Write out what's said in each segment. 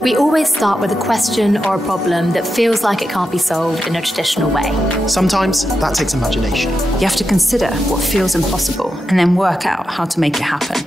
We always start with a question or a problem that feels like it can't be solved in a traditional way. Sometimes that takes imagination. You have to consider what feels impossible and then work out how to make it happen.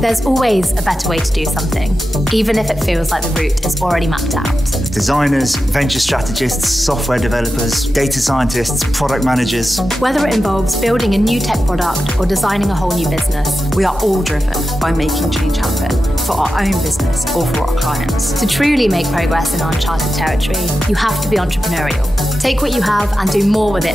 There's always a better way to do something, even if it feels like the route is already mapped out. Designers, venture strategists, software developers, data scientists, product managers. Whether it involves building a new tech product or designing a whole new business, we are all driven by making change happen for our own business or for our clients. To truly make progress in uncharted territory, you have to be entrepreneurial. Take what you have and do more with it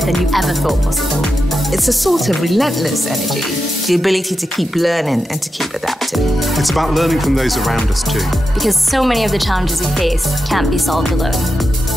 than you ever thought possible. It's a sort of relentless energy, the ability to keep learning and to keep adapting. It's about learning from those around us too. Because so many of the challenges we face can't be solved alone.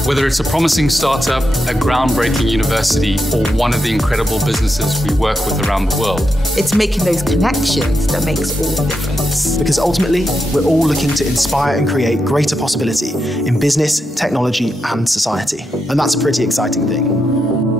Whether it's a promising startup, a groundbreaking university, or one of the incredible businesses we work with around the world, it's making those connections that makes all the difference. Because ultimately, we're all looking to inspire and create greater possibility in business, technology, and society. And that's a pretty exciting thing.